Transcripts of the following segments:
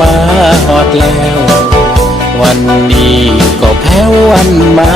มาอดแล้ว วันนี้ก็แพ้วันมา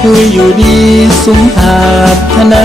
คืออยู่ดีสุมภาพนา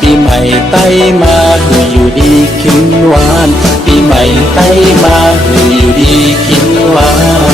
ปีใหม่ไต้มาคืออยู่ดีกินหวานปีใหม่ไต้มาคืออยู่ดีกินหวา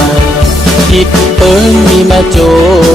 นคิดเปิ้งมีมาโจ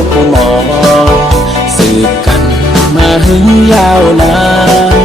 ผู้หมอสืบกันมาหึงยาวนาน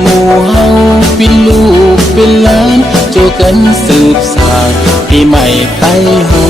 หมู่เฮาเป็นลูกเป็นหลาน จกันสืบสานปีใหม่ไต้เฮา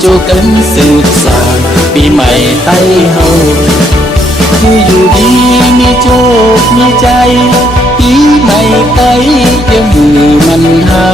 โจกันสืบสานปีใหม่ไต้เฮาคืออยู่ดีมีโชคมีใจปีใหม่ไต้เดี๋ยวมือมันหา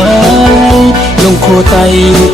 ยลงโคไต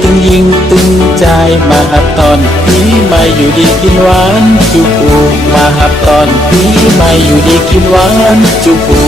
ตึงยิงตึงใจมาหับตอนปีใหม่อยู่ดีกินหวานจุปูมาหับตอนปีใหม่อยู่ดีกินหวานจุปู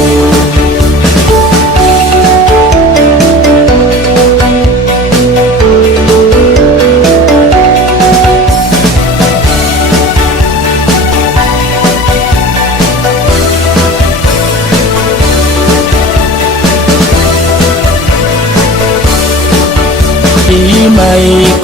ปีใหม่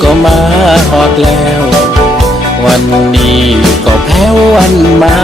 ก็มาฮอดแล้ว วันนี้ก็แพ้ววันมา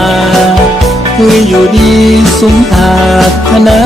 คืออยู่ดีสุมภาพนา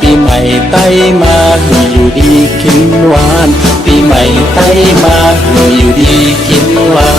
ปีใหม่ไต้มาคืออยู่ดีกินหวาน ปีใหม่ไต้มาคืออยู่ดีกินหวา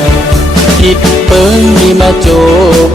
นคิดเปิ้งมีมาโจ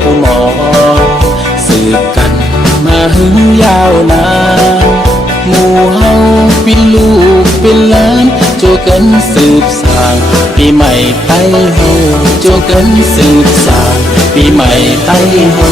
ผู้หมอสืบกันมาหึงยาวนานหมู่ กันสืบสางปีใหม่ไต้เฮาโจกันสืบสางปีใหม่ไต้เฮา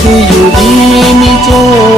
คืออยู่ดีมีโช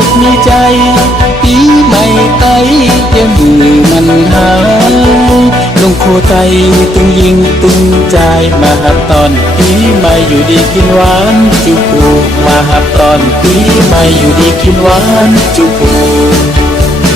คมีใจ ปีใหม่ไต้เดี๋ยวมือมันหายลงโคไตตึงยิงตึงใจมาหับตอนปีใหม่อยู่ดีกินหวานจุปูมาหับตอนปีใหม่อยู่ดีกินหวานจุปู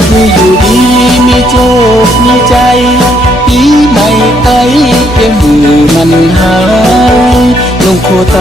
คืออยู่ดี มีใจปีใหม่ไตเพียงมือมันหายลงโคไต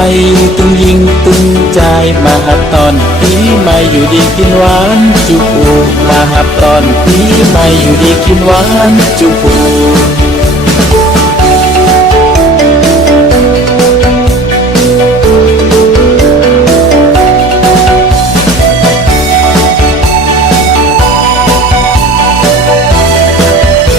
ตึงยิงตึงใจมาหับตอนปีใหม่อยู่ดีกินหวานจุบูมาหับตอนปีใหม่อยู่ดีกินหวานจุบู